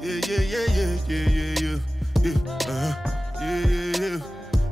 yeah, yeah, yeah, yeah, yeah, yeah, yeah, yeah, uh-huh. yeah, yeah, yeah,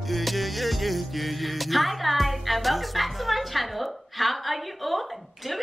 yeah, yeah, yeah, yeah, yeah, yeah. Hi guys and welcome back to my channel. How are you all doing?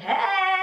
Hey,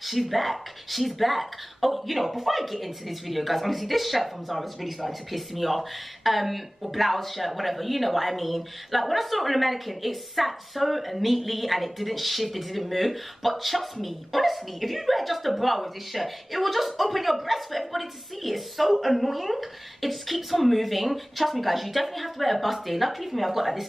she's back. She's back. Oh, you know, before I get into this video, guys, honestly, this shirt from Zara is really starting to piss me off. Um, or blouse shirt, whatever, you know what I mean. Like when I saw it on the mannequin, it sat so neatly and it didn't shift, it didn't move. But trust me, honestly, if you wear just a bra with this shirt, it will just open your breast for everybody to see. It's so annoying. It just keeps on moving. Trust me, guys, you definitely have to wear a bustier. Luckily for me, I've got like this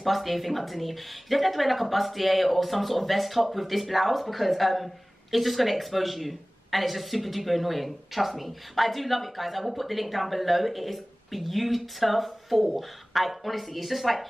bustier thing underneath. You definitely have to wear like a bustier or some sort of vest top with this blouse because um, it's just going to expose you and it's just super duper annoying trust me. But i do love it guys. I will put the link down below. It is beautiful. I honestly it's just like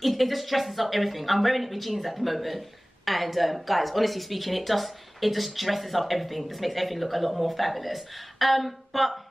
it, it just dresses up everything. I'm wearing it with jeans at the moment and um, guys honestly speaking it just it just dresses up everything. This makes everything look a lot more fabulous. Um but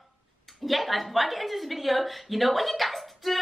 yeah guys before i get into this video you know what you guys do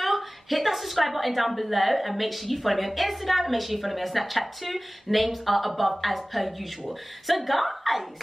hit that subscribe button down below and make sure you follow me on instagram and make sure you follow me on snapchat too names are above as per usual so guys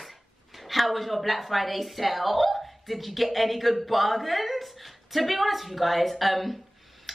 how was your black friday sale did you get any good bargains to be honest with you guys um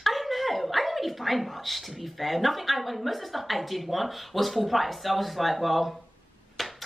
I don't know. I didn't really find much, to be fair. Nothing I wanted. Most of the stuff I did want was full price. So I was just like, well,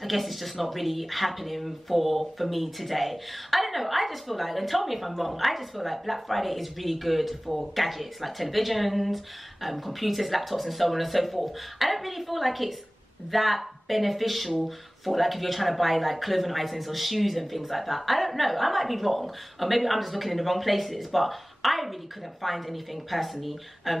I guess it's just not really happening for for me today. I don't know. I just feel like, and tell me if I'm wrong. I just feel like Black Friday is really good for gadgets like televisions, um, computers, laptops, and so on and so forth. I don't really feel like it's that beneficial for like if you're trying to buy like clothing items or shoes and things like that. I don't know. I might be wrong, or maybe I'm just looking in the wrong places. But I really couldn't find anything personally um,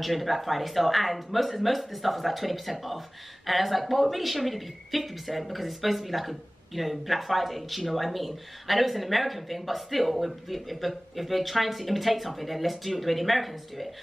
during the Black Friday sale, and most of, most of the stuff was like 20% off. And I was like, well, it really should really be 50% because it's supposed to be like a you know Black Friday. Do you know what I mean? I know it's an American thing, but still, if, if, if we're trying to imitate something, then let's do it the way the Americans do it.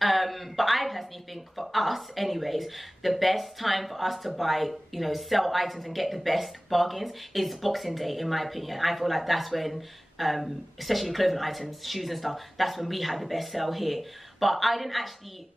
Um, but I personally think for us, anyways, the best time for us to buy, you know, sell items and get the best bargains is Boxing Day, in my opinion. I feel like that's when, um, especially clothing items, shoes and stuff, that's when we had the best sale here. But I didn't actually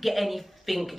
get anything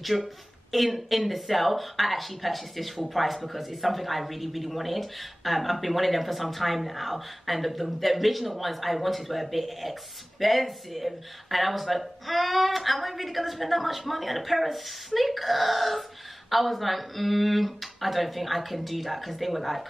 in in the sale i actually purchased this full price because it's something i really really wanted. Um, i've been wanting them for some time now. And the, the, the, original ones i wanted were a bit expensive. And i was like mm, am i really gonna spend that much money on a pair of sneakers? I was like mm, i don't think i can do that. Because they were like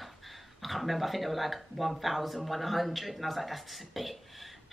i can't remember i think they were like 1100 and i was like that's just a bit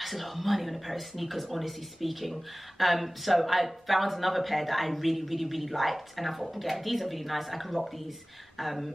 that's a lot of money on a pair of sneakers, honestly speaking. Um, so I found another pair that I really, really, really liked. And I thought, yeah, these are really nice. I can rock these. Um,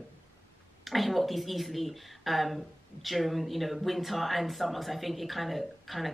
I can rock these easily um, during, you know, winter and summer. So I think it kind of, kind of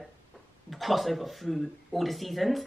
crossover through all the seasons.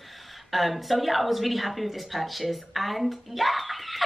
Um, so yeah, I was really happy with this purchase and yeah,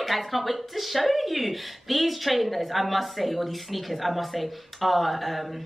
guys, can't wait to show you. These trainers, I must say, or these sneakers, I must say, are um,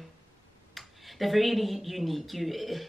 they're really unique. You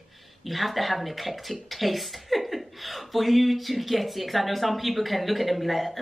you have to have an eclectic taste for you to get it. Because I know some people can look at them and be like,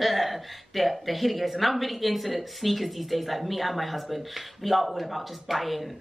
they're, they're hideous. And I'm really into sneakers these days. Like me and my husband, we are all about just buying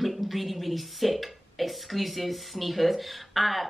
re really, really sick exclusive sneakers uh,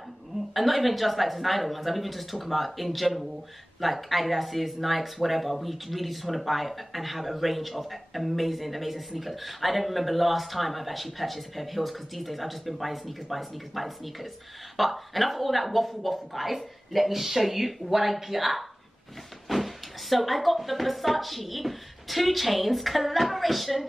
and not even just like designer ones i'm even just talking about in general like Adidas's, Nikes, whatever. We really just want to buy and have a range of amazing, amazing sneakers. I don't remember last time I've actually purchased a pair of heels because these days I've just been buying sneakers, buying sneakers, buying sneakers. But enough of all that waffle waffle, guys. Let me show you what I got. So I got the Versace 2 Chainz collaboration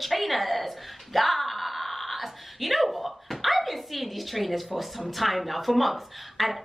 trainers. Yes! You know what? I've been seeing these trainers for some time now, for months. And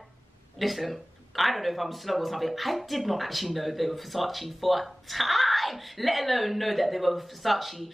listen, I don't know if I'm slow or something. I did not actually know they were Versace for a time, let alone know that they were Versace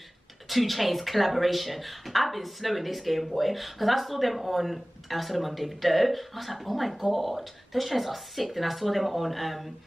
2 Chainz collaboration. I've been slow in this game, boy, because I saw them on, I saw them on Davido. I was like, oh my god, those trains are sick. Then I saw them on um,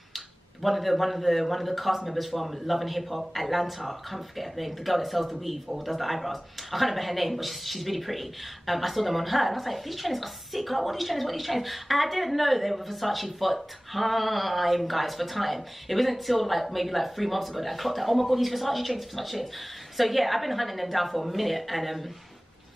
one of the one of the one of the cast members from Love and Hip Hop Atlanta. I can't forget her name. The girl that sells the weave or does the eyebrows. I can't remember her name, but she's, she's really pretty. Um, I saw them on her, and I was like, these trainers are sick. Like, what these trainers? What these trainers? And I didn't know they were Versace for time, guys, for time. It wasn't until like maybe like three months ago that I clocked that. Oh my god, these Versace trainers, Versace trainers. So yeah, I've been hunting them down for a minute, and um,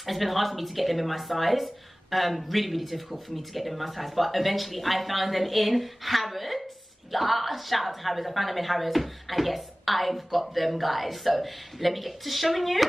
it's been hard for me to get them in my size. Um, really, really difficult for me to get them in my size. But eventually I found them in Harrods. Yeah, shout out to Harrods. I found them in Harrods. And yes, I've got them, guys. So let me get to showing you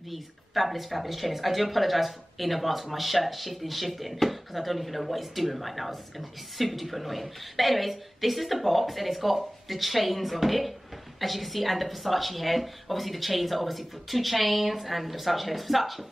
these fabulous, fabulous trainers. I do apologize in advance for my shirt shifting, shifting, because I don't even know what it's doing right now. It's, it's super duper annoying. But anyways, this is the box and it's got the chains on it as you can see, and the Versace head. Obviously, the chains are obviously for 2 Chainz, and the Versace head is Versace.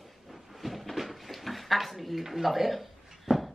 Absolutely love it.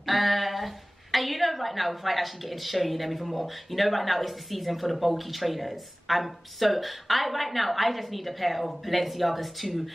Uh, and you know right now, if I actually get into showing you them even more, you know right now it's the season for the bulky trainers. I'm so, I right now, I just need a pair of Balenciagas to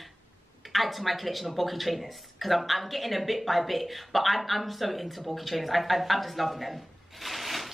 add to my collection of bulky trainers. Because I'm, I'm getting them bit by bit but I'm, I'm so into bulky trainers. I, I, I'm just loving them.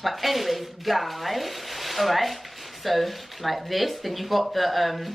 But anyways guys all right so like this then you've got the um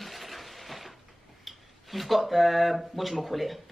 you've got the what you call it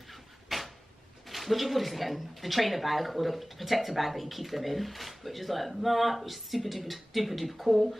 what do you call this again? The trainer bag or the protector bag that you keep them in which is like that which is super duper duper duper cool.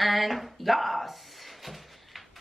And yes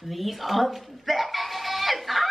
these are the ah!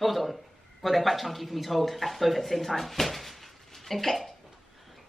hold on. Well they're quite chunky for me to hold at both at the same time. Okay.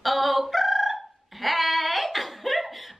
Oh hey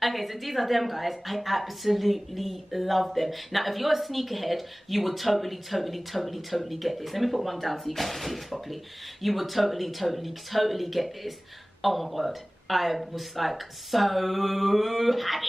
okay so these are them guys i absolutely love them now if you're a sneakerhead you would totally totally totally totally get this let me put one down so you can see this properly you would totally totally totally get this oh my god I was like so happy.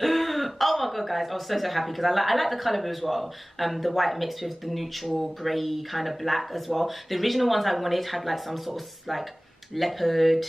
Oh my god, guys, I was so so happy because I like I like the color as well. Um, the white mixed with the neutral grey kind of black as well. The original ones I wanted had like some sort of like leopard,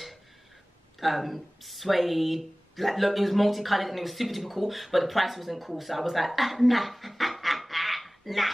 um, suede. Like look, it was multicolored and it was super duper cool, but the price wasn't cool. So I was like, ah, nah. nah,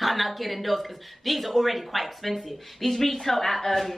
I'm not getting those because these are already quite expensive. These retail at um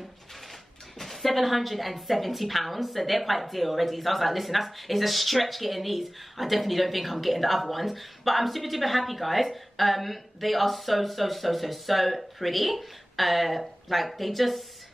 770 pounds so they're quite dear already so i was like listen that's it's a stretch getting these i definitely don't think i'm getting the other ones but i'm super duper happy guys um they are so so so so so pretty uh like they just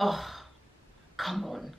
oh come on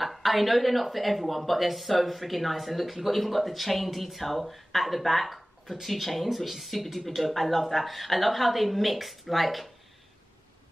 I, know they're not for everyone but they're so freaking nice and look you've got even got the chain detail at the back for 2 Chainz which is super duper dope. I love that. I love how they mixed like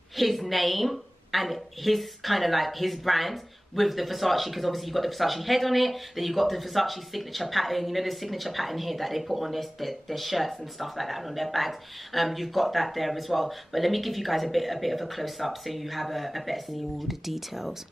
his name and his kind of like his brand with the Versace because obviously you've got the Versace head on it then you've got the Versace signature pattern you know the signature pattern here that they put on their, their, their shirts and stuff like that and on their bags. Um, you've got that there as well. But let me give you guys a bit a bit of a close-up so you have a, a better see. All the details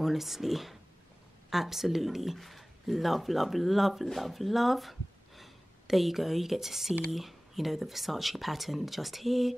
honestly absolutely love love love love love there you go you get to see you know the Versace pattern just here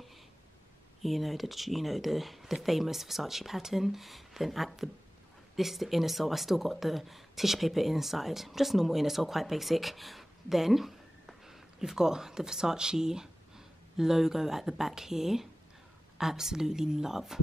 you know the you know the the famous Versace pattern. Then at the this is the inner sole. I still got the tissue paper inside, just normal inner sole, quite basic. Then you've got the Versace logo at the back here. Absolutely love,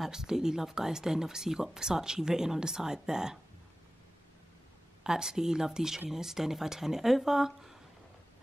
absolutely love, guys. Then obviously you got Versace written on the side there. Absolutely love these trainers. Then if I turn it over,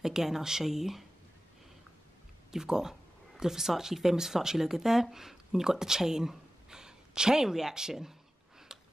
again I'll show you. You've got the Versace, famous Versace logo there. And you've got the chain. Chain reaction.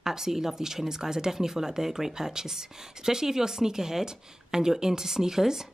Absolutely love these trainers, guys. I definitely feel like they're a great purchase. Especially if you're sneakerhead and you're into sneakers.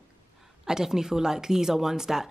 I definitely feel like these are ones that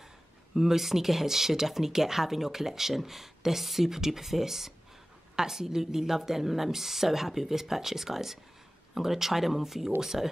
most sneakerheads should definitely get, have in your collection. They're super duper fierce. Absolutely love them and I'm so happy with this purchase, guys. I'm going to try them on for you also.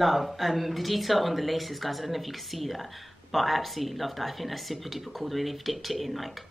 Love um, the detail on the laces, guys. I don't know if you can see that, but I absolutely love that. I think that's super duper cool the way they've dipped it in like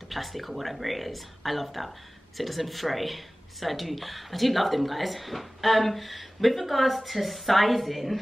the plastic or whatever it is. I love that. So it doesn't fray. So I do, I do love them, guys. Um, with regards to sizing,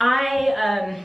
I um,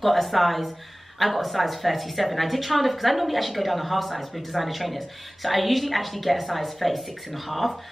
got a size I got a size 37. I did try on because I normally actually go down a half size with designer trainers. So I usually actually get a size 36 and a half.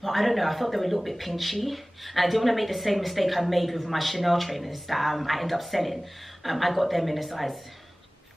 But I don't know, I felt they were a little bit pinchy. And I didn't want to make the same mistake I made with my Chanel trainers that um, I end up selling. Um, I got them in a size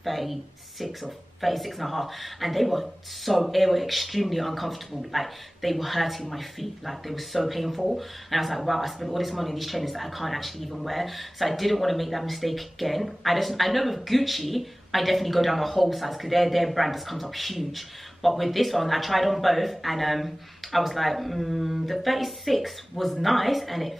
36 or 36 and a half and they were so they were extremely uncomfortable. Like they were hurting my feet. Like they were so painful. And i was like wow i spent all this money on these trainers that i can't actually even wear. So i didn't want to make that mistake again. I just i know with gucci i definitely go down the whole size because their their brand just comes up huge. But with this one i tried on both and um i was like mm, the 36 was nice and it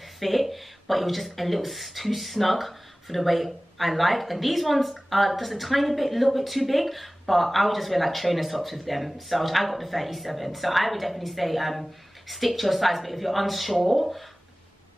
fit but it was just a little too snug for the way I like. And these ones are just a tiny bit, a little bit too big, but I would just wear like trainer socks with them. So I got the 37. So I would definitely say um, stick to your size, but if you're unsure,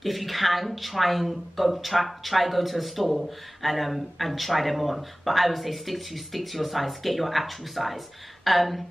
if you can try and go try try go to a store and um and try them on but i would say stick to stick to your size get your actual size um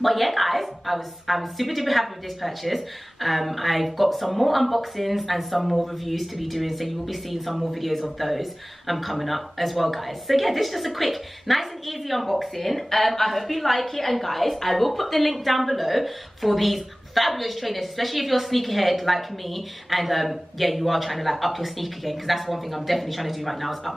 but yeah guys i was i'm super duper happy with this purchase. Um i've got some more unboxings and some more reviews to be doing so you will be seeing some more videos of those um coming up as well guys. So yeah this is just a quick nice and easy unboxing. Um i hope you like it and guys i will put the link down below for these fabulous trainers especially if you're a sneakerhead like me and um yeah you are trying to like up your sneaker game because that's one thing i'm definitely trying to do right now is up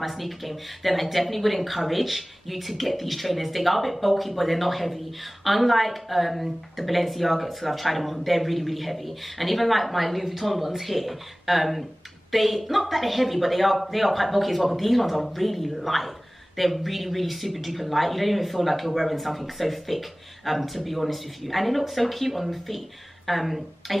my sneaker game then i definitely would encourage you to get these trainers. They are a bit bulky but they're not heavy. Unlike um the balenciagas because i've tried them on they're really really heavy. And even like my louis vuitton ones here um they not that they're heavy but they are they are quite bulky as well but these ones are really light they're really really super duper light. You don't even feel like you're wearing something so thick um, to be honest with you. And it looks so cute on the feet. Um, and you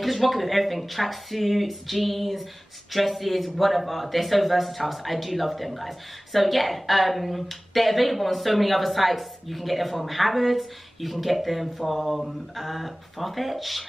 can just rock it with everything. Tracksuits jeans dresses whatever. They're so versatile so i do love them guys. So yeah um, they're available on so many other sites. You can get them from harrods. You can get them from uh, farfetch.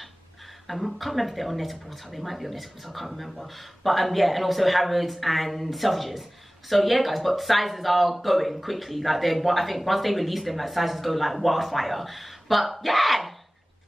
I can't remember if they're on Net-a-Porter. They might be on Net-a-Porter. I can't remember. But um, yeah, and also Harrods and Selfridges. So yeah, guys, but sizes are going quickly. Like they, I think once they release them, like sizes go like wildfire. But yeah,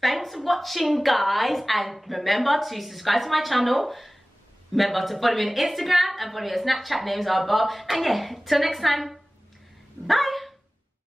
thanks for watching, guys, and remember to subscribe to my channel. Remember to follow me on Instagram and follow me on Snapchat. Names are above. And yeah, till next time. Bye.